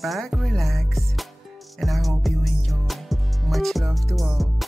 back, relax, and I hope you enjoy. Much love to all.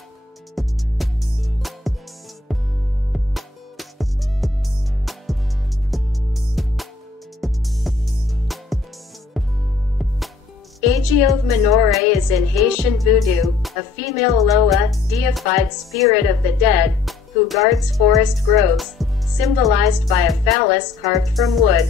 Agove Minoire is in Haitian voodoo, a female Loa, deified spirit of the dead, who guards forest groves, symbolized by a phallus carved from wood.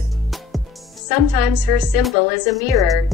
Sometimes her symbol is a mirror.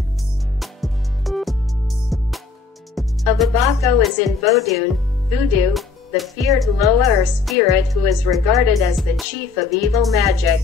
A Bakbako is in Vodun, voodoo, the feared Loa or spirit who is regarded as the chief of evil magic.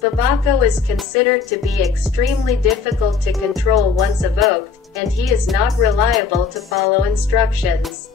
Bakbako is considered to be extremely difficult to control once evoked, and he is not reliable to follow instructions.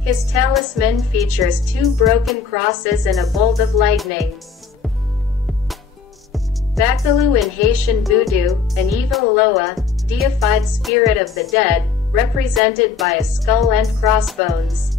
His talisman features two broken crosses and a bolt of lightning. Bacalou in Haitian voodoo, an evil Loa, deified spirit of the dead, represented by a skull and crossbones.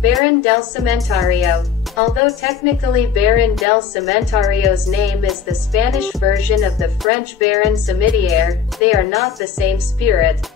Baron del Cementerio, Although technically Baron del Cementerio's name is the Spanish version of the French Baron Cimetière, they are not the same spirit.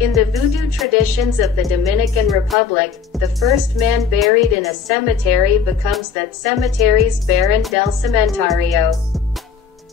In the voodoo traditions of the Dominican Republic, the first man buried in a cemetery becomes that cemetery's Baron del Cementerio.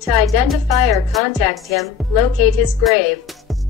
To identify or contact him, locate his grave.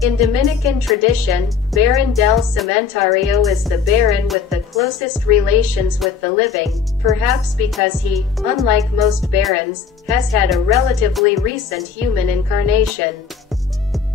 In Dominican tradition, Baron del Cementerio is the Baron with the closest relations with the living, perhaps because he, unlike most Barons, has had a relatively recent human incarnation.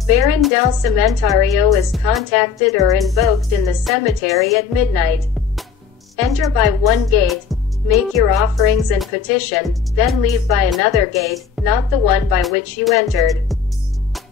Baron del Cementerio is contacted or invoked in the cemetery at midnight. Enter by one gate, make your offerings and petition, then leave by another gate, not the one by which you entered.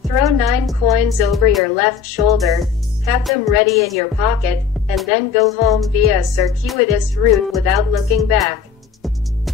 Throw 9 coins over your left shoulder, have them ready in your pocket, and then go home via a circuitous route without looking back.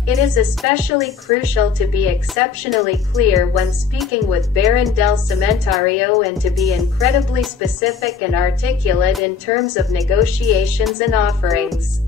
It is especially crucial to be exceptionally clear when speaking with Baron del Cementerio and to be incredibly specific and articulate in terms of negotiations and offerings.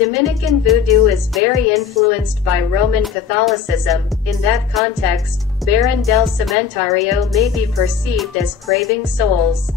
Dominican voodoo is very influenced by Roman Catholicism. In that context, Baron del Cementerio may be perceived as craving souls.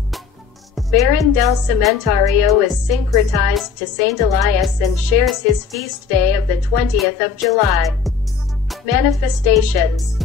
Baron del Cementerio is syncretized to Saint Elias and shares his feast day of the 20th of July. Manifestations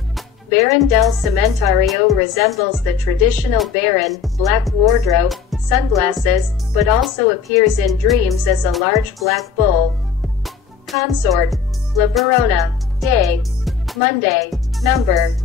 Baron del Cementerio resembles the traditional Baron, black wardrobe, sunglasses, but also appears in dreams as a large black bull. Consort La Barona Day Monday Number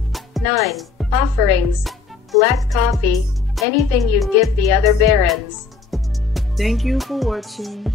9. Offerings. Black coffee. Anything you'd give the other barons. Thank you for watching.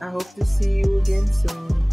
I hope to see you again soon.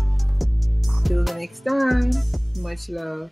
Till the next time, much love.